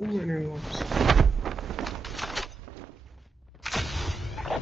many ones.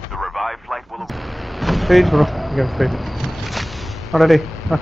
The revived flight will. Straight bro. Again straight. Already. Ah.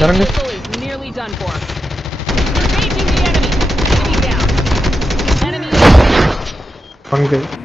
Enemy Yaranga. vehicle is nearly done for. Engaging the enemy. Enemy down. Enemy. One guy.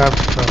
Trap, trap.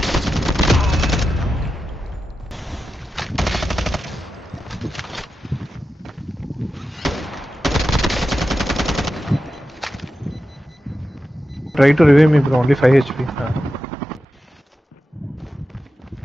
Try to revive me, bro. Only 5 HP. Ah.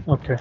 Okay.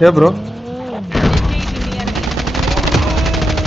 Yeah, bro. Engaging the enemy.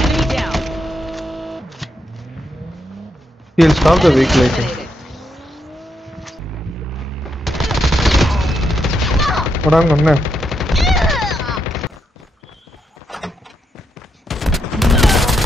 Enemy down. He'll stop the vehicle, I think. Eliminated. What on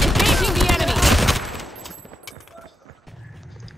Engaging the enemy.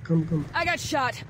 Come, come. I got shot.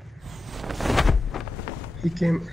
He came.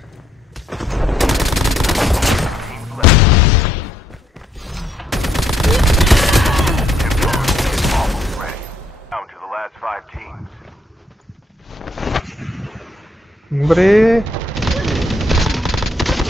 Hombre.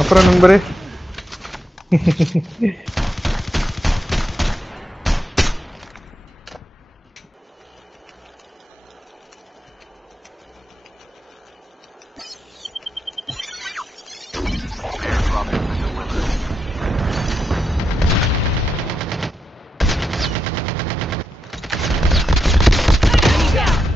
Apran, hombre.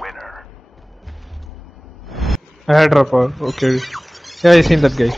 winner. airdropper okay yeah I seen that guy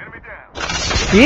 Enemy down.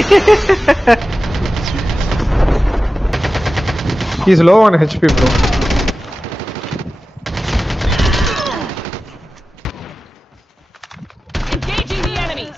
he's low on HP bro Engaging the enemy.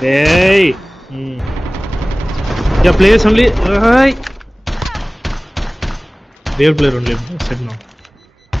Hey. Hmm. Yeah, players only. Hi. Real player only. I said no.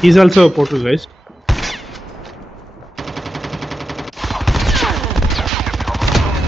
He's also a portal, guys.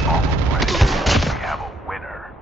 Almost ready. We have a winner.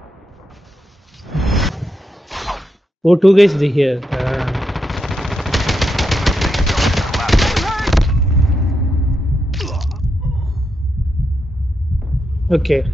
Oh, two guys they here. Uh, okay.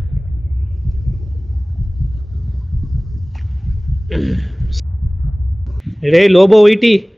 Hey, Lobo VT. Teams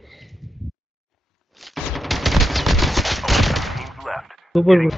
left. Super. bro.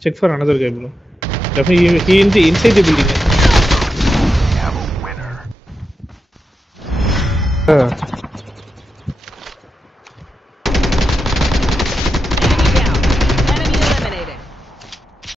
Check for another guy, bro. Definitely, he, he in